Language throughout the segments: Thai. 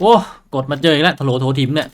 โอ้กดมาเจออีกแล้วทะโหลโถทิมเนี่ย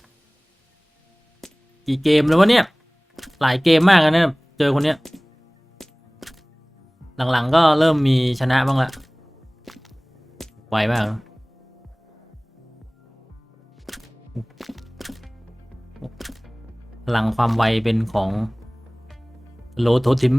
กี่เกมแล้ววะเนี่ย หลายเกมมากนะเนี่ยเจอคนเนี้ย หลังๆก็เริ่มมีชนะบ้างละไวมากพลังความไวเป็นของโลโททิม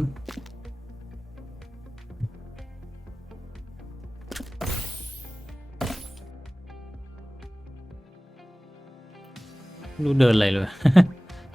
รู้เดินอะไรเลย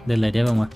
เดินอะไรได้บ้างวะ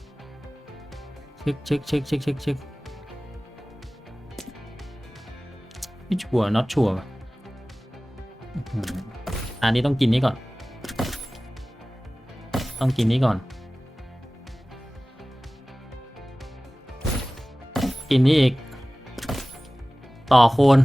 เช็คเช็คเช็คเช็คเช็คเช็คไม่ชัวร์ not ชัวร์อันนี้ต้องกินนี้ก่อน ต้องกินนี้ก่อน กินนี้อีก ต่อโคน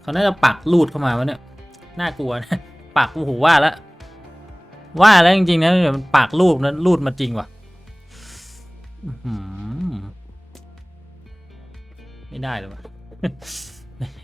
เขาน่าจะปักลูดเข้ามาวะเนี่ย น่ากลัวนะ ปักโอ้โหว่าแล้ว ว่าแล้วจริงๆนะเดี๋ยวมันปากรูดนะรูดมาจริงว่ะไม่ได้เลยวะ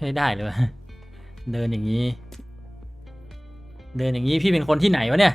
ไม่ได้เลยวะเดินอย่างนี้ เดินอย่างนี้พี่เป็นคนที่ไหนวะเนี่ย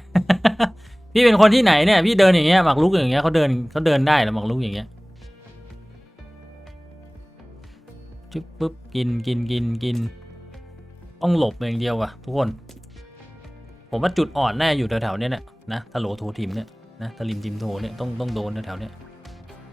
พี่เป็นคนที่ไหนเนี่ย พี่เดินอย่างเงี้ยหมากลุกอย่างเงี้ยเขาเดินเขาเดินได้หรอหมากลุกอย่างเงี้ยจุ๊บปุ๊บกินกินกินกิน ต้องหลบอย่างเดียวว่ะทุกคน ผมว่าจุดอ่อนแน่อยู่แถวๆเนี้ยเนี่ยนะทะโหลโททิมเนี่ยนะทะลิมทิมโทเนี่ยต้องต้องโดนแถวๆเนี้ย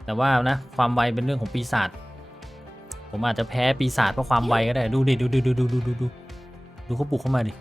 แต่ว่านะความไวเป็นเรื่องของปีศาจผมอาจจะแพ้ปีศาจเพราะความไวก็ได้ดูดิดูดูดูดูดูดูดูดูเขาปลุกเข้ามาดิ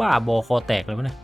บ้าบอคอแตกเลยวะเนี่ย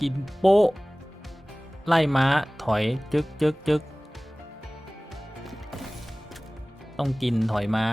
กินโป๊ะไล่ม้าถอยจึกจึกจึกต้องกินถอยม้า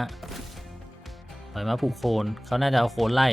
ถอยมาผูกโคนเขาน่าจะเอาโคนไล่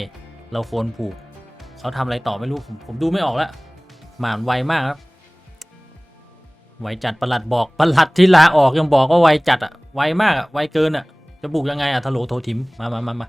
เราโคนผูก เขาทำอะไรต่อไม่รู้ผมผมดูไม่ออกแล้วหมานไวมากครับ ไวจัดประหลัดบอกประหลัดที่ลาออกยังบอกว่าไวจัดอะไวมากอะไวเกินอะจะบุกยังไงอะทะโลโททิมมามามามา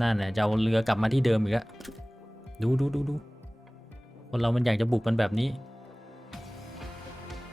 นั่นแหละจะเอาเรือกลับมาที่เดิมอีกแล้วดูดูดูดูคนเรามันอยากจะบุกมันแบบนี้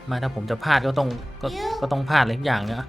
มาถ้าผมจะพลาดก็ต้องก็ก็ต้องพลาดอะไรทุกอย่างเนี่ยอะ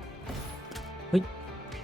เฮ้ย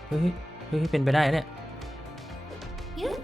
เฮ้ย เฮ้ยเฮ้ยเป็นไปได้เนี่ย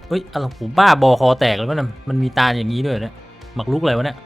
เฮ้ยอะไรผมบ้าบอคอแตกแล้วมันยมันมีตาอย่างนี้ด้วยเนี่ยหมักลุกอะไรวะเนี่ย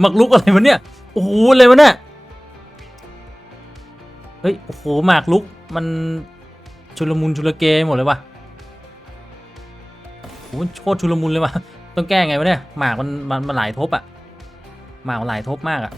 หมักลุกอะไรวะเนี่ยโอ้โหอะไรวะเนี่ยเฮ้ยโอ้โหหมากลุกมันชุลมุนชุลเกหมดเลยว่ะโอ้โหโคตรชุลมุนเลยว่ะต้องแก้ไงวะเนี่ยหมากมันมันมันหลายทบอะหมากมันหลายทบมากอะ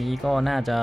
นี้ก็น่าจะ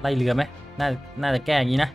ไล่เรือไหมน่าน่าจะแก้อย่างนี้นะ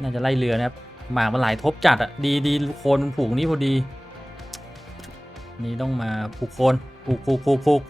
น่าจะไล่เรือนะครับหมากมันหลายทบจัดอะดีดีโคนมันผูกนี่พอดี นี่ต้องมาผูกโคนผูกผูกผูกผูก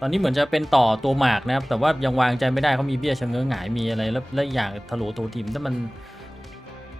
ตอนนี้เหมือนจะเป็นต่อตัวหมากนะครับ แต่ว่ายังวางใจไม่ได้เขามีเบี้ยชะเง้อหงายมีอะไรแล้วและอีกอย่างทะโหลโตทีมถ้ามัน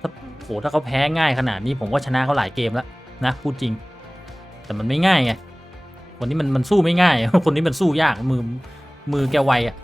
ถ้าโหถ้าเขาแพ้ง่ายขนาดนี้ผมก็ชนะเขาหลายเกมแล้วนะพูดจริง แต่มันไม่ง่ายไงคนนี้มันมันสู้ไม่ง่าย คนนี้มันสู้ยากมือ มือแกไวอะ่ะ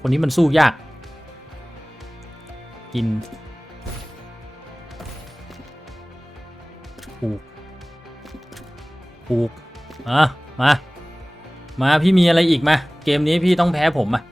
คนนี้มันสู้ยาก กินปลูกปลูกอะมา มา พี่มีอะไรอีกมา เกมนี้พี่ต้องแพ้ผมอะ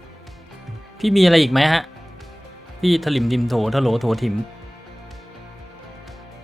พี่มีอะไรอีกไหมฮะ พี่ถลิมดิมโถทะโหลโถถิม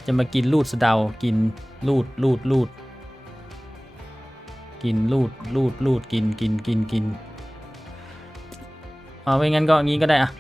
จะมากินลูดสะเดา กินลูดลูดลูด กินลูดลูดลูดกินกินกินกินเอาไม่งั้นก็งี้ก็ได้อะ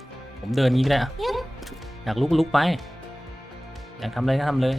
ผมเดินงี้ก็ได้อะอยากลุกลุกไป อยากทำอะไรก็ทำเลย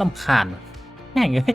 ลำคาญว่ะแม่งเลย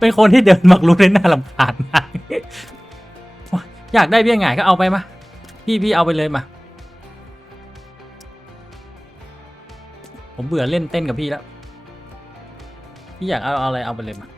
เป็นคนที่เดินหมักลุกได้น่าลำคาญมากอยากได้เบี้ยงายก็เอาไปมาพี่พี่เอาไปเลยมา ผมเบื่อเล่นเต้นกับพี่แล้ว พี่อยากเอาอะไรเอาไปเลยมา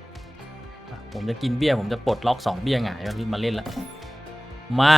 ผมจะกินเบี้ยผมจะปลดล็อกสองเบี้ยหงายแล้วมาเล่นละ มา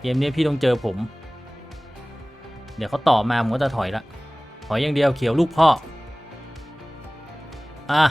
เกมนี้พี่ต้องเจอผม เดี๋ยวเขาต่อมาผมก็จะถอยละ ถอยอย่างเดียวเขียวลูกพ่อ อะ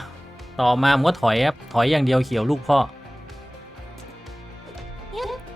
ต่อมาผมก็ถอยครับ ถอยอย่างเดียวเขียวลูกพ่อ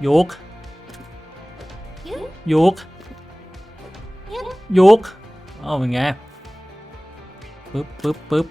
ยุก ยุก ยุก อาเป็นไงปึ๊บปึ๊บปึ๊บ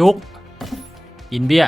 ยุกกินเบี้ย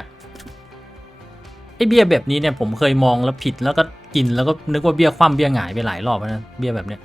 ไอเบี้ยแบบนี้เนี่ยผมเคยมองแล้วผิดแล้วก็กินแล้วก็นึกว่าเบี้ยคว่ำเบี้ยหงายไปหลายรอบแล้วนะเบี้ยแบบเนี้ย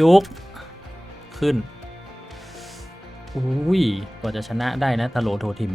ยุกขึ้นอุ้ยกว่าจะชนะได้นะทะโลโททิม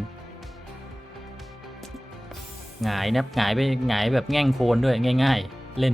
หงายนะหงายไปหงายแบบแง่งโคนด้วยง่าย ๆ เล่น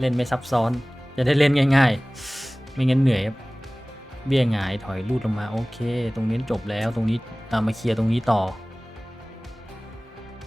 เล่นไม่ซับซ้อน จะได้เล่นง่าย ๆ ไม่งั้นเหนื่อยครับเบี้ยหงายถอยลูดลงมาโอเค ตรงนี้จบแล้วตรงนี้ามาเคลียร์ตรงนี้ต่อ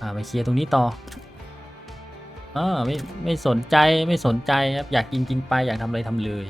อามาเคลียร์ตรงนี้ต่ออ่าไม่ไม่สนใจไม่สนใจครับอยากกินกินไปอยากทำอะไรทำเลย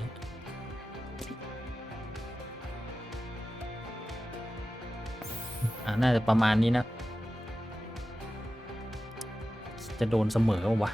อ่าน่าจะประมาณนี้นะ จะโดนเสมอวะ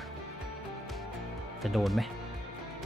จะโดนไหม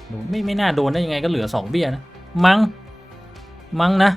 โดนไม่ไม่น่าโดนได้ยังไงก็เหลือสองเบี้ยนะ มัง้งมั้งนะ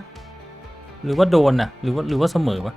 หรือว่าโดนอะหรือว่าหรือว่าเสมอวะ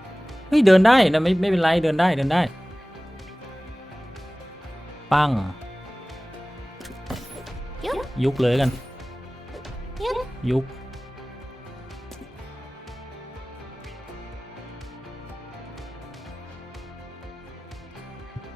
เฮ้ยเดินได้นะไม่ไม่เป็นไรเดินได้เดินได้ ปั้ง ยุกยุกเลยกัน ยุก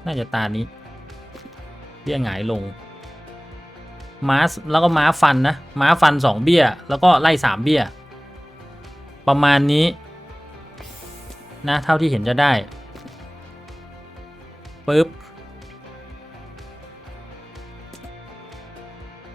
น่าจะตานี้เบี้ยหงายลงม้าแล้วก็ม้าฟันนะม้าฟันสองเบี้ย แล้วก็ไล่สามเบี้ย ประมาณนี้นะเท่าที่เห็นจะได้ปึ๊บ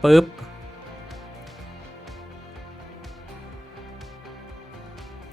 ปึ๊บ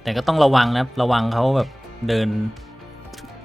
แต่ก็ต้องระวังนะครับระวังเขาแบบเดิน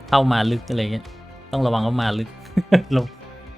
เข้ามาลึกอะไรเงี้ย ต้องระวังเขามาลึก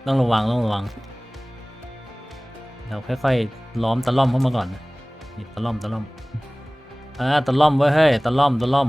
ต้องระวังต้องระวัง เราค่อยๆล้อมตะล่อมเข้ามาก่อนนะนี่ตะล่อมตะล่อมอ่าตะล่อมไว้เฮ้ยตะล่อมตะล่อม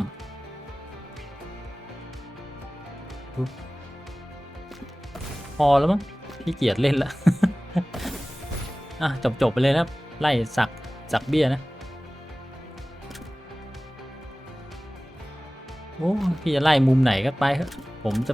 ปึ๊บพอแล้วมั้งพี่เกียดเล่นละอะจบจบๆไปเลยนะครับไล่สักสักเบี้ยนะโอ้พี่จะไล่มุมไหนก็ไปเถอะผมจะ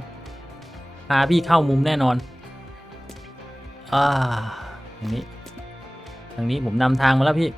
พาพี่เข้ามุมแน่นอน อ่าทางนี้ทางนี้ผมนำทางมาแล้วพี่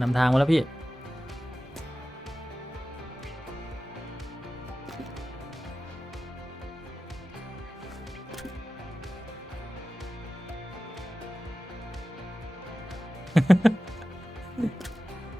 นำทางมาแล้วพี่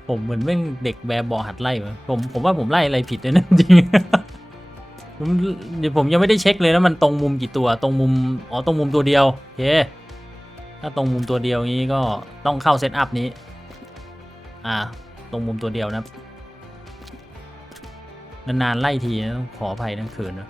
ผมเหมือนแม่งเด็กแบบบอหัดไล่วะผมผมว่าผมไล่อะไรผิดเลยนะจริง ผมเดี๋ยวผมยังไม่ได้เช็คเลยนะมันตรงมุมกี่ตัวตรงมุมอ๋อตรงมุมตัวเดียวโอเคถ้าตรงมุมตัวเดียวนี้ก็ต้องเข้าเซตอัพนี้อ่าตรงมุมตัวเดียวนะครับนานๆไล่ทีนะต้องขออภัยนะเขินนะ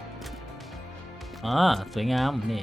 อ่าสวยงามนี่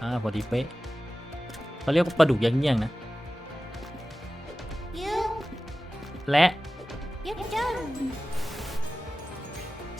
อ่าพอดีเป๊ะเขาเรียกว่าปลาดุกยักเงี้ยงๆนะยุกและยุกจน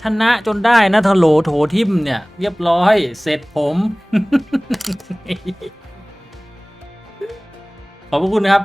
ชนะจนได้นะทะโหลโถทิมเนี่ย เรียบร้อย เสร็จผม ขอบพระคุณนะครับ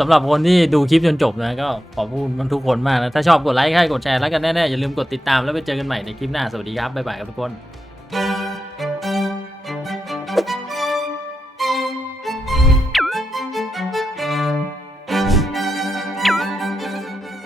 สำหรับคนที่ดูคลิปจนจบนะ ก็ขอบคุณทุกคนมากนะ ถ้าชอบกดไลค์ให้กดแชร์แล้วกันแน่ๆ อย่าลืมกดติดตามแล้วไปเจอกันใหม่ในคลิปหน้า สวัสดีครับ บ๊ายบายครับทุกคน